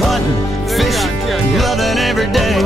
hunting, fishing, loving every day.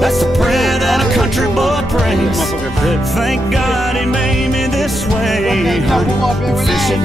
That's the prayer that a country boy prays. Thank God he made me this way. Hunting, fishing,